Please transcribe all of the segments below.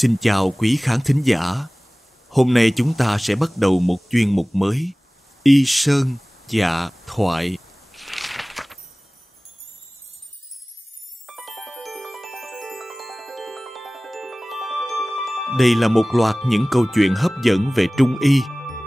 Xin chào quý khán thính giả. Hôm nay chúng ta sẽ bắt đầu một chuyên mục mới. Y Sơn Dạ Thoại. Đây là một loạt những câu chuyện hấp dẫn về Trung Y.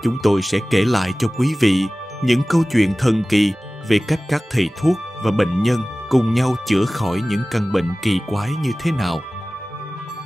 Chúng tôi sẽ kể lại cho quý vị những câu chuyện thần kỳ về cách các thầy thuốc và bệnh nhân cùng nhau chữa khỏi những căn bệnh kỳ quái như thế nào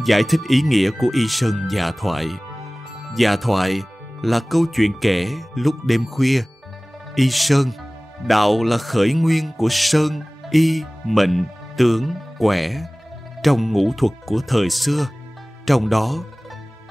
giải thích ý nghĩa của y sơn dạ thoại. Dạ thoại là câu chuyện kể lúc đêm khuya. Y sơn, đạo là khởi nguyên của sơn, y, mệnh, tướng, quẻ trong ngũ thuật của thời xưa. Trong đó,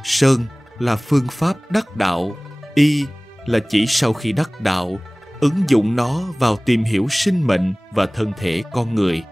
sơn là phương pháp đắc đạo, y là chỉ sau khi đắc đạo, ứng dụng nó vào tìm hiểu sinh mệnh và thân thể con người.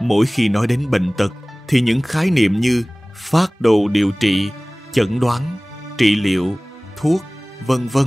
Mỗi khi nói đến bệnh tật thì những khái niệm như phát đồ điều trị, chẩn đoán, trị liệu, thuốc, vân vân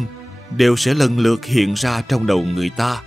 đều sẽ lần lượt hiện ra trong đầu người ta,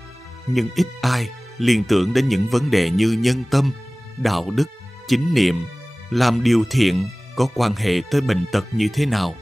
nhưng ít ai liên tưởng đến những vấn đề như nhân tâm, đạo đức, chính niệm, làm điều thiện có quan hệ tới bệnh tật như thế nào.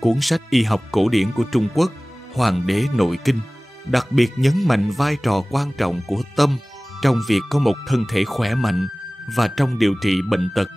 Cuốn sách y học cổ điển của Trung Quốc, Hoàng đế nội kinh, đặc biệt nhấn mạnh vai trò quan trọng của tâm trong việc có một thân thể khỏe mạnh và trong điều trị bệnh tật.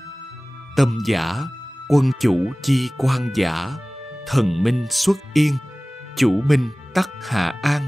Tâm giả, quân chủ chi quan giả, thần minh xuất yên, chủ minh tắc hạ an,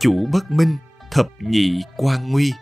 chủ bất minh thập nhị quan nguy.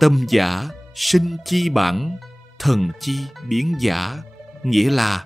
Tâm giả, sinh chi bản, thần chi biến giả, nghĩa là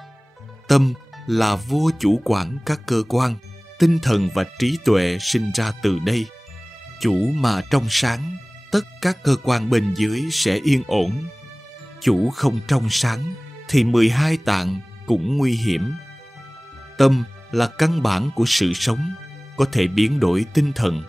tâm là vô chủ quản các cơ quan, tinh thần và trí tuệ sinh ra từ đây. Chủ mà trong sáng, tất các cơ quan bên dưới sẽ yên ổn chủ không trong sáng thì 12 tạng cũng nguy hiểm. Tâm là căn bản của sự sống, có thể biến đổi tinh thần.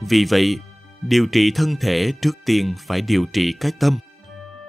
Vì vậy, điều trị thân thể trước tiên phải điều trị cái tâm.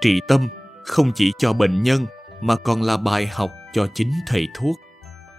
Trị tâm không chỉ cho bệnh nhân mà còn là bài học cho chính thầy thuốc.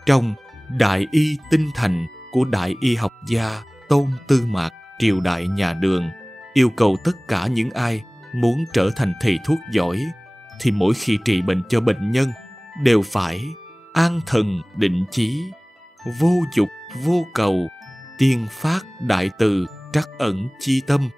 Trong Đại y tinh thành của đại y học gia Tôn Tư Mạc triều đại nhà Đường yêu cầu tất cả những ai muốn trở thành thầy thuốc giỏi, thì mỗi khi trị bệnh cho bệnh nhân đều phải an thần định chí, vô dục, vô cầu, tiên phát đại từ, trắc ẩn chi tâm,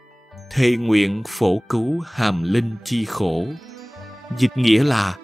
thề nguyện phổ cứu hàm linh chi khổ. Dịch nghĩa là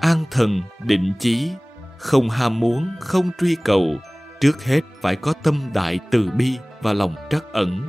an thần định chí, không ham muốn, không truy cầu, trước hết phải có tâm đại từ bi và lòng trắc ẩn,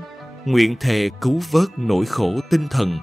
nguyện thề cứu vớt nỗi khổ tinh thần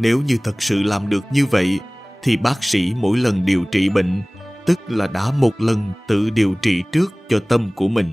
nếu như thật sự làm được như vậy, thì bác sĩ mỗi lần điều trị bệnh, tức là đã một lần tự điều trị trước cho tâm của mình.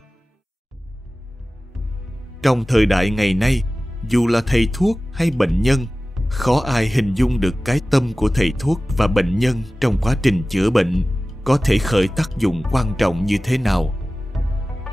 Trong thời đại ngày nay, dù là thầy thuốc hay bệnh nhân, khó ai hình dung được cái tâm của thầy thuốc và bệnh nhân trong quá trình chữa bệnh có thể khởi tác dụng quan trọng như thế nào.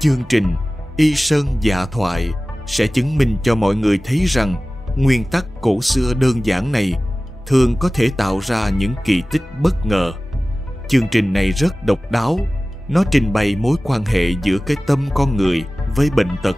Chương trình y sơn dạ thoại sẽ chứng minh cho mọi người thấy rằng nguyên tắc cổ xưa đơn giản này thường có thể tạo ra những kỳ tích bất ngờ. Chương trình này rất độc đáo. Nó trình bày mối quan hệ giữa cái tâm con người với bệnh tật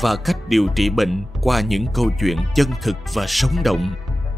và cách điều trị bệnh qua những câu chuyện chân thực và sống động,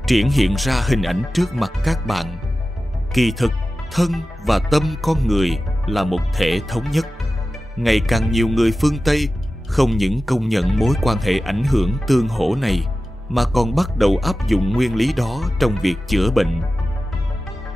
triển hiện ra hình ảnh trước mặt các bạn. Kỳ thực, thân và tâm con người là một thể thống nhất. Ngày càng nhiều người phương tây không những công nhận mối quan hệ ảnh hưởng tương hỗ này mà còn bắt đầu áp dụng nguyên lý đó trong việc chữa bệnh.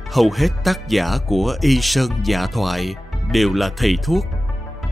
Hầu hết tác giả của y sơn dạ thoại đều là thầy thuốc.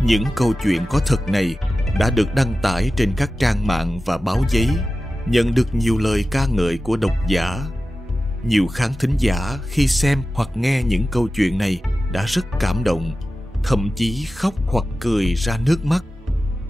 Những câu chuyện có thật này đã được đăng tải trên các trang mạng và báo giấy, nhận được nhiều lời ca ngợi của độc giả. Nhiều khán thính giả khi xem hoặc nghe những câu chuyện này đã rất cảm động, thậm chí khóc hoặc cười ra nước mắt.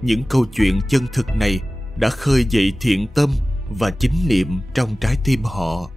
Những câu chuyện chân thực này đã khơi dậy thiện tâm và chính niệm trong trái tim họ.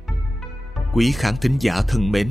Quý khán thính giả thân mến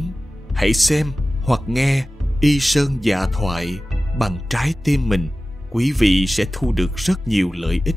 hãy xem hoặc nghe y sơn dạ thoại bằng trái tim mình. Quý vị sẽ thu được rất nhiều lợi ích.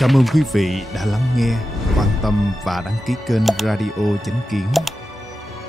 Cảm ơn quý vị đã lắng nghe, quan tâm và đăng ký kênh Radio Chánh Kiến.